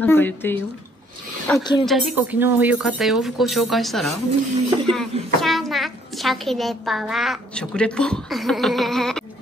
なんか言っていいよ。あ、じゃあ、リコ昨日冬買った洋服を紹介したら？今日の食レポは。食レポ？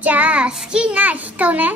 じゃあ好きな人ね。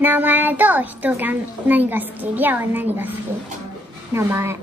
名前と人が何が好きリアは何が好き？名前。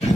僕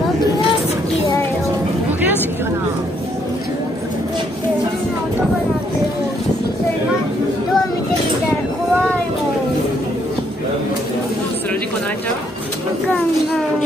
は好きだよ。僕が好きかな男なんてそれドア見てみたら怖いもんそれリコ泣いちゃうわかんない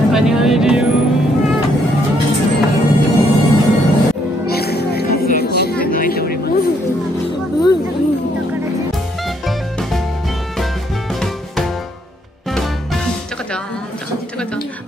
中に入るよ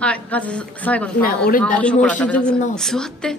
はいまず最後のね俺誰も教えてくれな座って。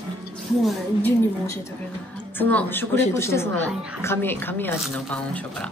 もう順にも教えてくれない。その食レポしてその紙紙味のパンをしようから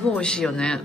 すごい美味しいよね。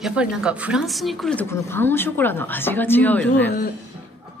やっぱりなんかフランスに来るとこのパンオショコラの味が違うよね、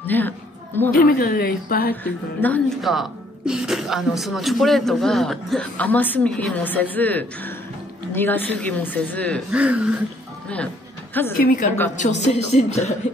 ね。もうケミカルがいっぱい入ってる。からねなんかあのそのチョコレートが甘すぎもせず苦すぎもせず ね。数ケミカルが調整してんじゃない？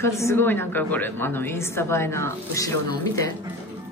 数すごいなんかこれあのインスタ映えな後ろの見て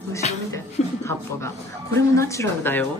後ろ見て葉っぱが。これもナチュラルだよ。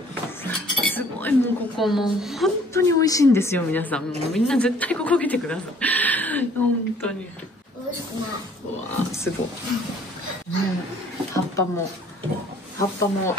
すごいもうここもう本当に美味しいんですよ皆さん。もうみんな絶対ここ来てください。本当に。美味しくないうわーすごい、ね、葉っぱも。葉っぱも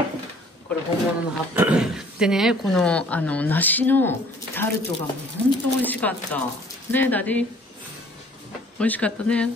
これ本物の葉っぱで。でねこのあの梨のタルトがもう本当美味しかった。ねダディ。美味しかったね。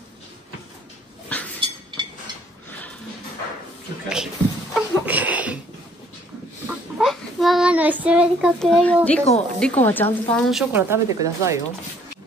ママの後ろに隠れようリコリコはちゃんとパンショコラ食べてくださいよ。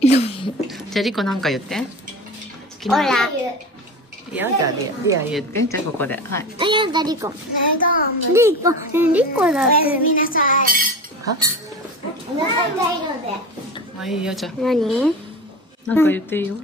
じゃあリコなんか言って。昨ほら。いやじゃあリアリア言って。じゃあここで。はい。あやだリコ。リコリコだって。おやすみなさい。は？お腹痛いのでまあいいよじゃあ。何？なんか言っていいよ。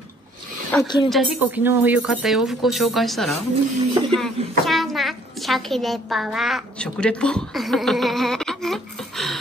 あ、きじゃあリコ昨日冬買った洋服を紹介したら？今日の食レポは。食レポ？こ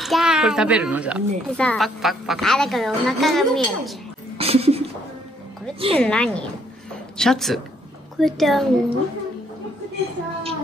じゃあれ食べるの？じゃあ。ねさパクパクパク。あだからお腹が見える。じゃんこれって何？シャツ。こうやってあるの？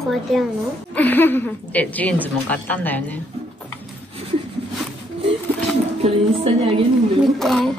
こうやってあるの？でジーンズも買ったんだよね。それインスタにあげるんだよ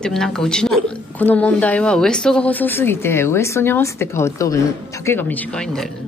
でもなんかうちのこの問題はウエストが細すぎてウエストに合わせて買うと丈が短いんだよね。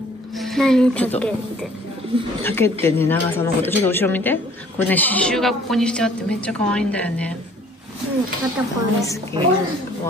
何？ちょって丈ってね長さのこと。ちょっと後ろ見て。これね刺繍がここにしてあってめっちゃ可愛いんだよね。うんあとこれ好き可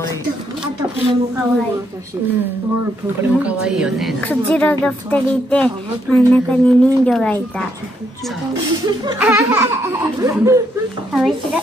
愛い。あとこれもかわいいこれも可愛いよね。こちらが二人いて真ん中に人魚がいた。あ面白い。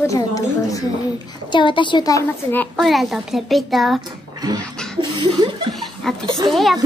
オラとボスじゃあ私歌いますねオラとペピとあとしてやぶ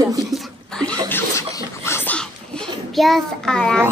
ピョスアラ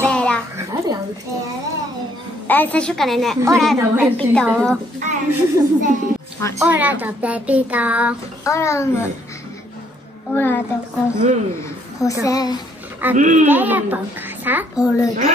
ベラえ最初からねオラとペピと オラとペピとオランオラとコホセあってやポカサポルカセ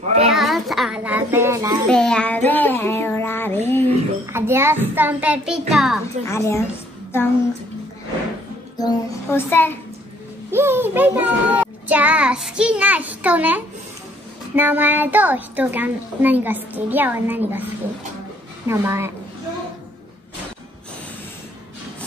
Dios a la vela, vea, vea, yo la vi. Adiós, don Pepito. Adiós, don, don José. イェイ、バイバイ。じゃあ、好きな人ね。名前と人が何が好きリアは何が好き？名前。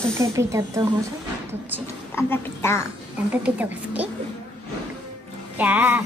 ドンペピトとホセどっち？ドンペピト。ドンペピトが好き？じゃあ、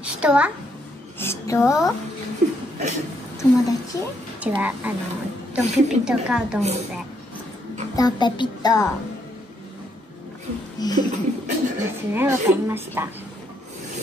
人は？人？友達？違うあのドンペピト買うと思って。ドンペピトですねわかりました。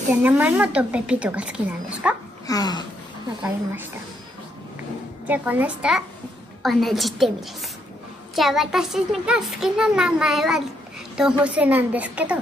じゃあ名前もドンペピトが好きなんですか？はい。わかりました。じゃあこの人は同じって意味です。じゃあ私が好きな名前はドンホセなんですけど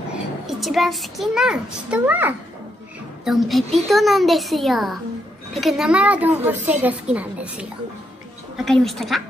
一番好きな人はドンペピトなんですよ。だけど名前はドンホセが好きなんですよ。わかりましたか？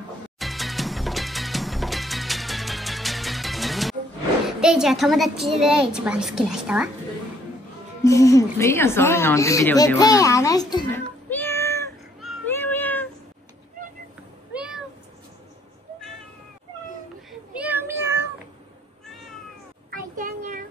でじゃあ友達で一番好きな人は？いいよそういうのビデオでで言わないあの人あいたにゃ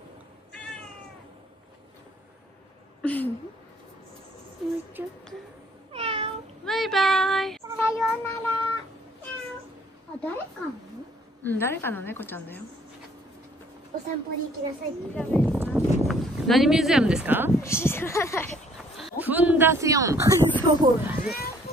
もうちょっとバイバイさようならあ誰かの猫ちゃんだよ。お散歩に行きなさい。何ミュージアムですか？知らない。フンダシオン。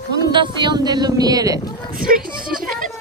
フンダシオンデルミエレ。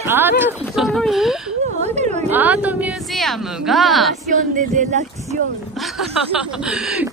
アートアートミュージアムが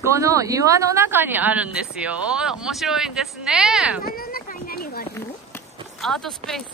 この岩の中にあるんですよ。面白いんですね。その中に何があるの？アートスペース。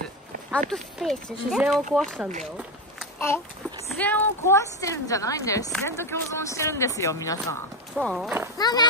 アートスペース自然を壊したんだよ。え自然を壊してるんじゃないんだよ。自然と共存してるんですよ皆さん。そう。ママ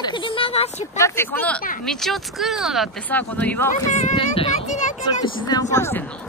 車が出だってこの道を作るのだってさこの岩を削ってんだよ。それって自然を壊してんのママ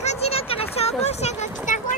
火事だから消防車が来た。ほら。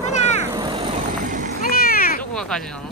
ほら。ほどこが火事なのら。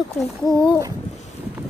えここ。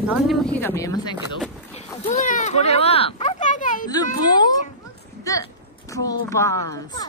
何にも火が見えませんけど。これはルボーでプロバンス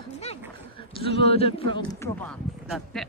じゃんルボーでプロプロバンスだって。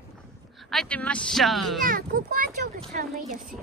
入ってみましょう。みんなここはちょっと寒いですよ。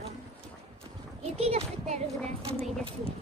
雪が降ってるぐらい寒いですよ。ね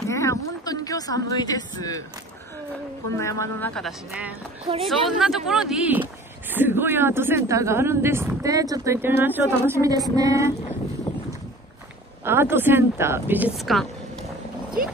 え本当に今日寒いです。こんな山の中だしね。そんなところにすごいアートセンターがあるんですって。ちょっと行ってみましょう。楽しみですね。アートセンター美術館。美術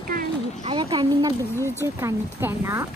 館美術館あれからみんな美術館に来てんの？うん。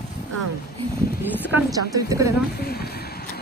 美術館ちゃんと言ってくれな言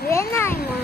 えないもん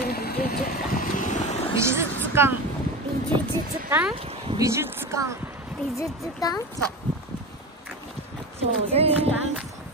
美術館。美術館。美術館。美術館？美術館？そう。そうで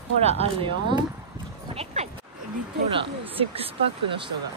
ほらあるよ。ほらシックスパックの人が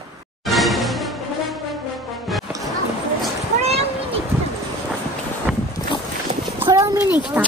を見に来た。の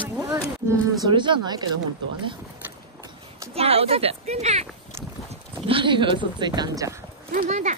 うんそれじゃないけど本当はね。じゃあ嘘つくな。誰が嘘ついたんじゃ。ママだ。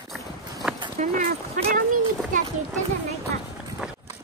ママこれを見に来たって言ったじゃないか。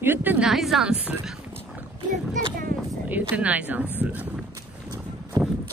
言ってないざんす。言ったじゃんす。言ってないざんす。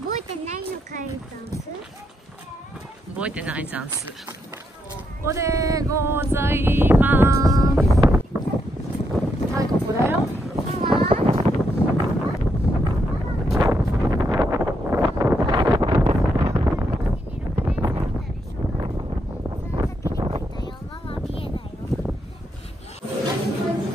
覚えてないのかいダンス覚えてないざんす。ここでございます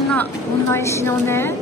んなこんな石のね。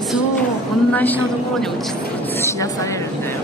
そうこんなのところに打ち映し出されるんだよ。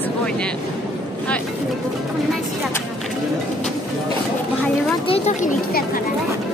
すごいね。はい。こんな石だから。おはようっていう時に来たからね。